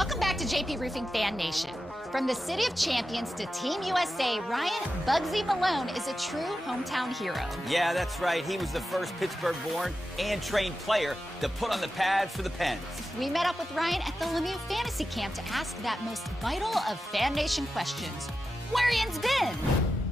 Welcome back to JP Roofing Fan Nation. From the City of Champions to Team USA, Ryan Bugsy Malone is a true hometown hero. Yeah, that's right. He was the first Pittsburgh-born and trained player to put on the pads for the Pens. We met up with Ryan at the Lemieux Fantasy Camp to ask that most vital of Fan Nation questions. Where Yinz been?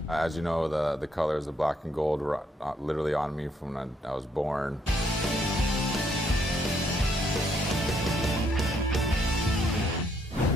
As you know, the, the colors, the black and gold, were uh, literally on me from when I was born.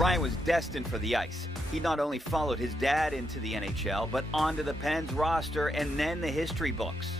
Ryan was destined for the ice. He not only followed his dad into the NHL, but onto the Pens roster and then the history books.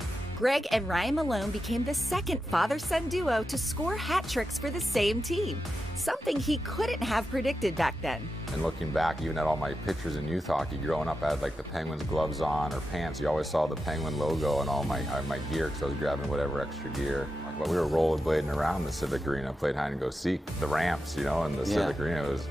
Greg and Ryan Malone became the second father son duo to score hat tricks for the same team, something he couldn't have predicted back then. And looking back, even at all my pictures in youth hockey, growing up, I had like the Penguins gloves on or pants. You always saw the Penguin logo on all my my gear because I was grabbing whatever extra gear. But we were rollerblading around the Civic Arena, played hide and go seek, the ramps, you know, and the yeah. Civic Arena was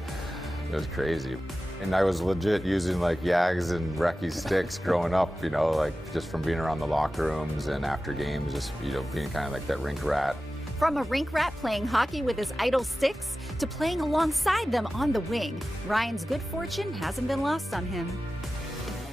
it was crazy. And I was legit using like Yags and Recchi sticks growing up, you know, like just from being around the locker rooms and after games, just, you know, being kind of like that rink rat. From a rink rat playing hockey with his idol sticks to playing alongside them on the wing, Ryan's good fortune hasn't been lost on him.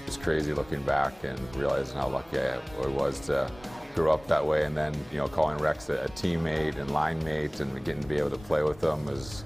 It's crazy looking back and realizing how lucky I was to grow up that way and then, you know, calling Recchi a, teammate and line mate and getting to be able to play with them was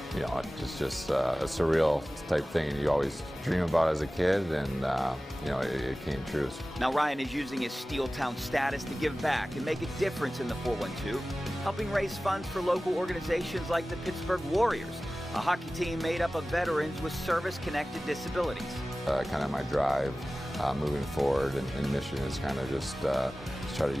you know, it's just uh, a surreal type thing you always dream about as a kid, and uh, you know, it, it, came true. Now Ryan is using his Steel Town status to give back and make a difference in the 412, helping raise funds for local organizations like the Pittsburgh Warriors, a hockey team made up of veterans with service-connected disabilities. Uh, kind of my drive uh, moving forward and, and, mission is kind of just, uh, just try to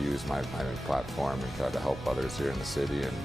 use my, my platform and try to help others here in the city and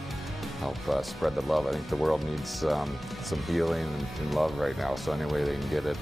help uh, spread the love. I think the world needs um, some healing and, and, love right now, so any way they can get it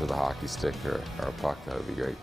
with a hockey stick or, or a puck, that would be great.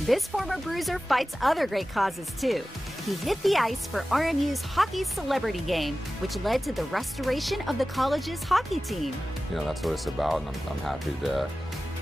This former bruiser fights other great causes too. He hit the ice for RMU's Hockey Celebrity Game, which led to the restoration of the college's hockey team. You know, that's what it's about, and I'm, I'm happy to,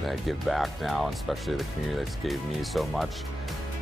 to give back now, and especially the community that's gave me so much.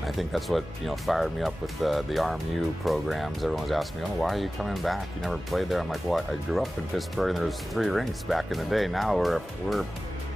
I think that's what you know fired me up with the, the RMU programs. Everyone's asking me, "Oh, why are you coming back? You never played there." I'm like, "Well, I grew up in Pittsburgh, and there was three rinks back in the day. Now we're we're,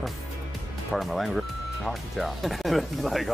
we're part of my language, hockey town." like,